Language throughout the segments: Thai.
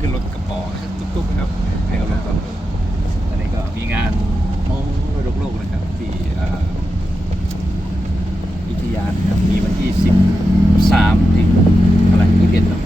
ขึ้นรถกระป๋อตุ๊กๆนะครับให้กำลังใจตอนนี้ก็มีงานมองโลกโลกนะครับที่อิทยานะครับมีวันที่ 13 ถึงอะไรที่เอ็ดเนาะ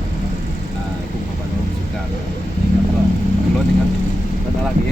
อ่ากุมภาพันธ์สิบเก้านี่ครับก็ขึ้นรถนะครับรถน่ารักดี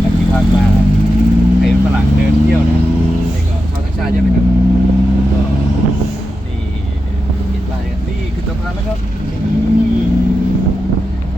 หลังที่พามาเห็นฝรั่งเดินเที่ยวนะนี่ก็ชาวต่างชาติเยอะนะครับก็นี่เห็นป้ายกันนี่คือสะพานแล้วครับนี่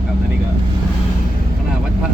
ครับแล้วนี่ก็ข้างหน้าวัดพระ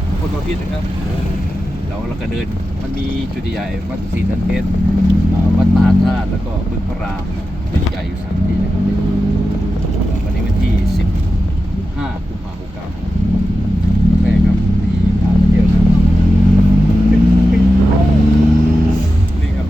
พุทธบพิตรนะครับแล้วเราก็เดินมันมีจุดใหญ่วัดศรีสันเพชรวัดมหาธาตุแล้วก็บึงพระรามจุดใหญ่อยู่สามที่นะครับวันนี้วันที่ 15กุมภาพันธ์69แม่ครับนี่พามาเที่ยวครับนี่ครับ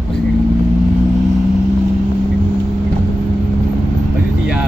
อยุธยา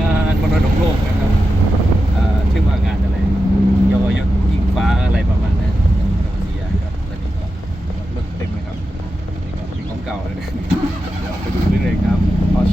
งานมรดกโลกนะครับอ่าชื่อว่างานอะไร ยอยศยิ่งฟ้าอะไรประมาณนั้นอยุธยาครับตอนนี้ก็รถเต็มเลยครับนี่ก็เป็นของ เก่าเลยนะเดี๋ยวไปดูเรื่อยๆครับออช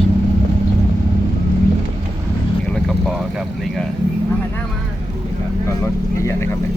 นี่ก็รถกระป๋อครับนี่ก็มาหันหน้ามานี่ครับก็รถเยอะแยะเลยครับเนี่ย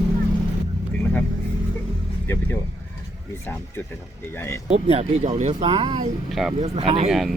ถึงแล้วครับ เดี๋ยวไปเที่ยวมีสามจุดนะครับใหญ่ๆปุ๊บเนี่ยพี่จะออกเลี้ยวซ้ายครับเลี้ยวซ้ายอันนี้งาน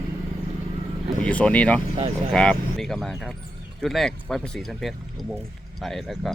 อยู่โซนนี้เนาะใช่ใช่ครับนี่ก็มาครับ จุดแรกวัดภาษีสันเพชรอุโมงค์ไปแล้วก็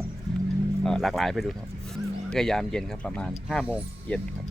เอ่อหลากหลายไปดูครับก็ยามเย็นครับประมาณ5โมงเย็นครับ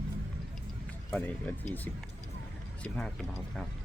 ตอนนี้วันที่10 15 สิบห้าสิบหกครับ